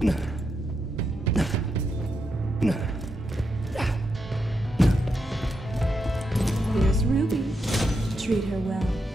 There's Ruby. Treat her well.